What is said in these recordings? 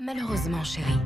Malheureusement, chérie,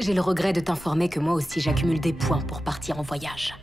j'ai le regret de t'informer que moi aussi j'accumule des points pour partir en voyage.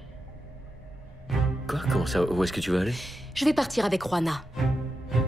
Quoi? Comment ça? Où est-ce que tu vas aller? Je vais partir avec Juana.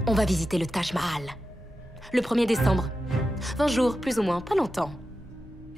On va visiter le Taj Mahal. Le 1er décembre. 20 jours, plus ou moins, pas longtemps.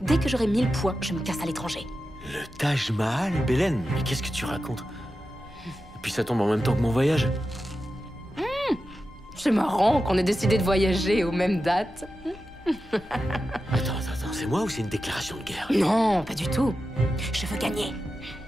Dès que j'aurai 1000 points, je me casse à l'étranger. Le Taj Mahal, Belen Mais qu'est-ce que tu racontes? Et puis ça tombe en même temps que mon voyage. C'est marrant qu'on ait décidé de voyager aux mêmes dates. Attends, attends, attends, c'est moi ou c'est une déclaration de guerre? Non, pas du tout. Je veux gagner.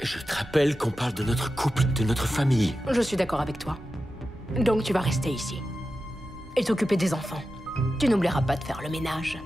Je te rappelle qu'on parle de notre couple, de notre famille. Je suis d'accord avec toi. Donc tu vas rester ici. Et t'occuper des enfants. Tu n'oublieras pas de faire le ménage.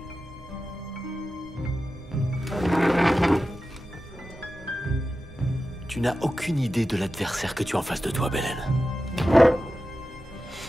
Tu n'as aucune idée de l'adversaire que tu as en face de toi, Belen.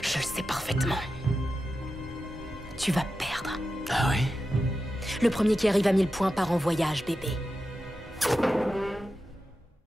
Je le sais parfaitement. Tu vas perdre. Ah oui? Le premier qui arrive à 1000 points part en voyage, bébé.